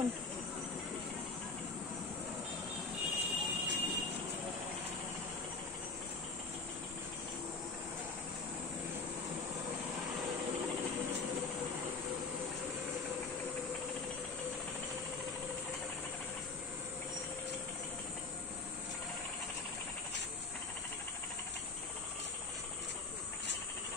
এখন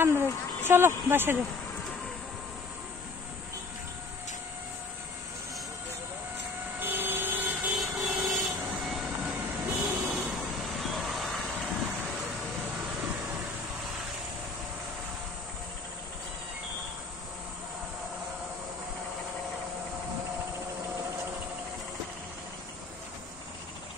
Solo va a ser